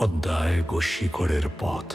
অধ্যায় গোশিকরের পথ।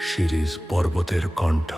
সিরিজ পর্বতের কণ্ঠ।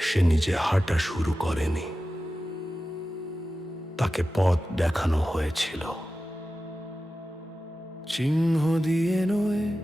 সে নিজে হাঁটা শুরু করেনি। তাকে পথ দেখানো হয়েছিল। চিহ্ন দিয়ে নয়,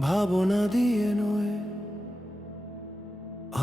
ভাবনা দিয়ে নয়,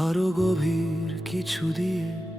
আরও গভীর কিছু দিয়ে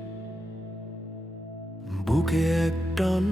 বুকে এক টান,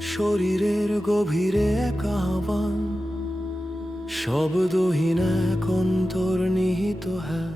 শরীরের গভীরে এক আহ্বান। শব্দহীন এক অন্তর্নিহিত হ্যাঁ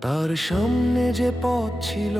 তার সামনে যে পথ ছিল,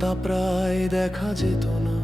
তা প্রায় দেখা যেত না।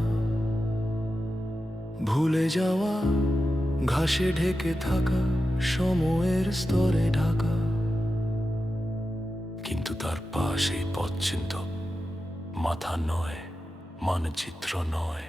ভুলে যাওয়া, ঘাসে ঢেকে থাকা, সময়ের স্তরে ঢাকা। কিন্তু তার পা সেই পথ চিন্ত মাথা নয়। মানচিত্র নয়,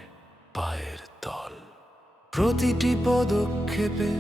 পায়ের তল। প্রতিটি পদক্ষেপে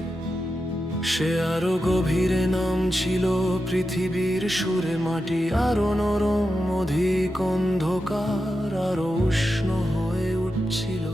সে আরও গভীরে নাম ছিল। পৃথিবীর সুরে মাটি আরও নরম, অধিক অন্ধকার, আরও উষ্ণ হয়ে উঠছিল।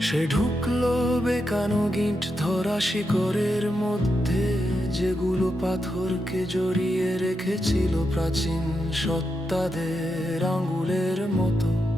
সে ঢুকলো বেকানো গিঁট ধরা শিকরের মধ্যে, যেগুলো পাথরকে জড়িয়ে রেখেছিল প্রাচীন সত্তাদের আঙ্গুলের মতো।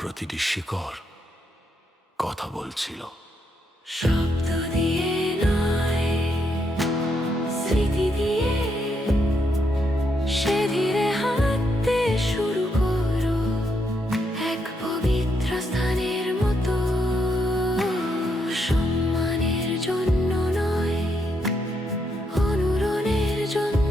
প্রতিটি শিকড় কথা বলছিল। শব্দ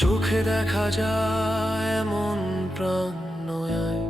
চোখে দেখা যায় এমন প্রাণ নয়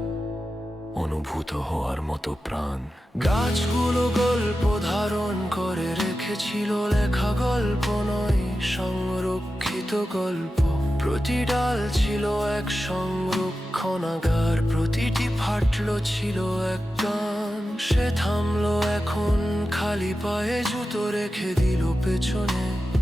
অনুভূত হওয়ার মতো প্রাণ। গাছগুলো গল্প ধারণ করে, রেখেছিল লেখা গল্প নয়, সংরক্ষিত গল্প। প্রতি ডাল ছিল এক সংরক্ষণাগার, প্রতিটি ফাটলো ছিল এক গান সে থামলো এখন, খালি পায়ে জুতো রেখে দিল পেছনে।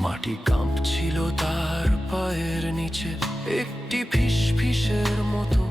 মাটি কাঁপছিল তার পায়ের নিচে একটি ফিস ফিসের মতো।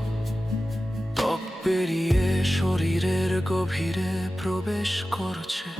ত্বক পেরিয়ে শরীরের গভীরে প্রবেশ করছে।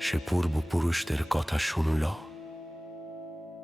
সে পূর্বপুরুষদের কথা শুনল।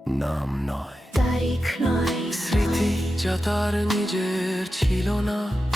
নাম নয়। তারিখ নয়। স্মৃতি যা তার নিজের ছিল না।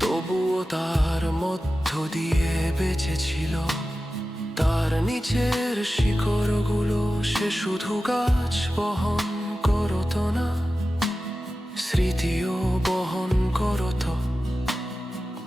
তবুও তার মধ্য দিয়ে বেঁচেছিল ছিল। তার নিচের শিকড়গুলো সে শুধু গাছ বহন করত না, স্মৃতিও বহন করত।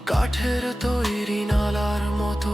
কাঠের তৈরি নালার মতো,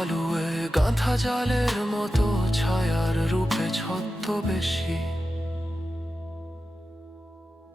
আলুয়ে গাঁথা জালের মতো, ছায়ার রূপে ছদ্মবেশী।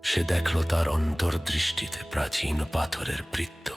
সে দেখল তার অন্তর্দৃষ্টিতে প্রাচীন পাথরের বৃত্ত।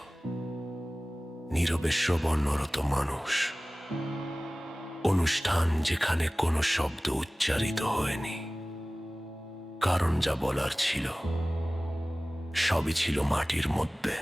নীরবে শ্রবণরত মানুষ। অনুষ্ঠান যেখানে কোনো শব্দ উচ্চারিত হয়নি। কারণ যা বলার ছিল সবই ছিল মাটির মধ্যে।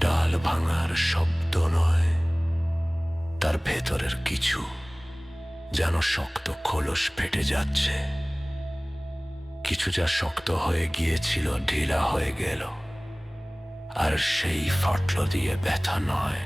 ডাল ভাঙার শব্দ নয় তার ভেতরের কিছু। যেন শক্ত খোলস ফেটে যাচ্ছে। কিছু যা শক্ত হয়ে গিয়েছিল, ঢিলা হয়ে গেল। আর সেই ফাটল দিয়ে ব্যথা নয়,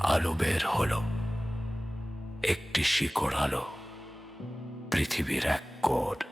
আলো বের হলো। একটি শিকড় আলো, পৃথিবীর এক কোড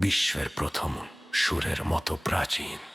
বিশ্বের প্রথম সুরের মতো প্রাচীন।